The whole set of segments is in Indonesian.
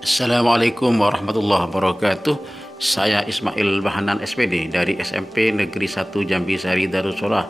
Assalamualaikum warahmatullahi wabarakatuh. Saya Ismail Bahanan SPD dari SMP Negeri 1 Jambi Sari Darussolah.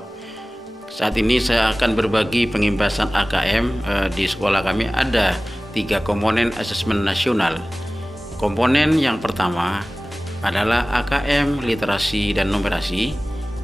Saat ini saya akan berbagi pengimbasan AKM eh, di sekolah kami ada tiga komponen asesmen nasional. Komponen yang pertama adalah AKM literasi dan numerasi.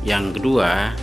Yang kedua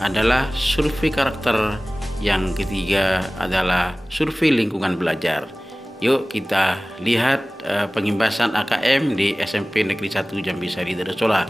adalah survei karakter. Yang ketiga adalah survei lingkungan belajar. Yuk kita lihat uh, pengimbasan AKM di SMP Negeri 1 Jambi Sari Darussola.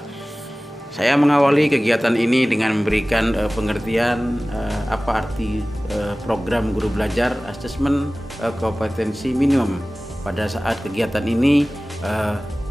Saya mengawali kegiatan ini dengan memberikan uh, pengertian uh, apa arti uh, program guru belajar asesmen uh, kompetensi minimum. Pada saat kegiatan ini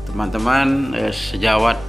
teman-teman uh, sejawat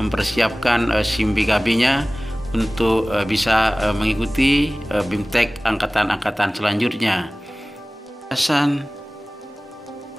mempersiapkan uh, SIM BKB-nya untuk uh, bisa uh, mengikuti uh, BIMTEK angkatan-angkatan selanjutnya. Pesan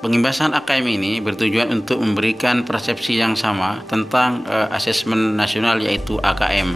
Pengimbasan AKM ini bertujuan untuk memberikan persepsi yang sama tentang uh, asesmen nasional yaitu AKM.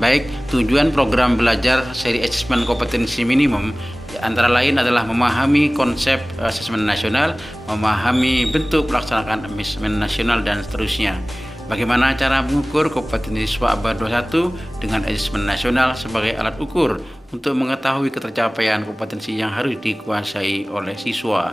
Baik, tujuan program belajar seri asesmen kompetensi minimum antara lain adalah memahami konsep asesmen nasional, memahami bentuk pelaksanaan asesmen nasional dan seterusnya. Bagaimana cara mengukur kompetensi siswa abad 21 dengan asesmen nasional sebagai alat ukur untuk mengetahui ketercapaian kompetensi yang harus dikuasai oleh siswa.